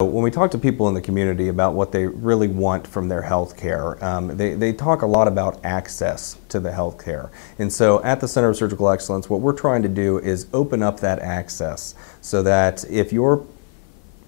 When we talk to people in the community about what they really want from their health care, um, they, they talk a lot about access to the health care. And so at the Center of Surgical Excellence, what we're trying to do is open up that access so that if your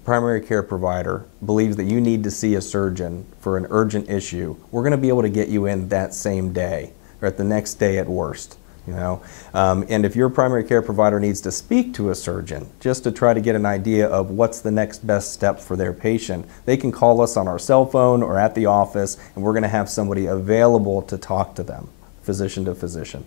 primary care provider believes that you need to see a surgeon for an urgent issue, we're going to be able to get you in that same day or at the next day at worst you know. Um, and if your primary care provider needs to speak to a surgeon just to try to get an idea of what's the next best step for their patient, they can call us on our cell phone or at the office, and we're going to have somebody available to talk to them, physician to physician.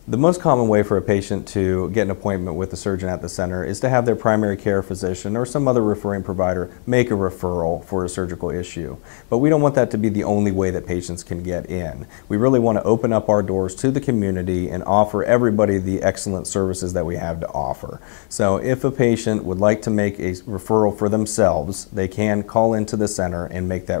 The most common way for a patient to get an appointment with a surgeon at the center is to have their primary care physician or some other referring provider make a referral for a surgical issue. But we don't want that to be the only way that patients can get in. We really want to open up our doors to the community and offer everybody the excellent services that we have to offer. So if a patient would like to make a referral for themselves, they can call into the center and make that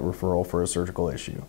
referral for a surgical issue.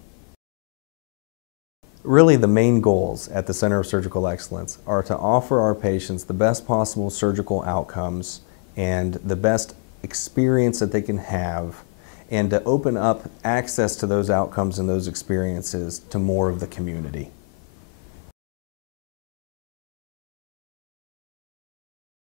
Really, the main goals at the Center of Surgical Excellence are to offer our patients the best possible surgical outcomes and the best experience that they can have, and to open up access to those outcomes and those experiences to more of the community.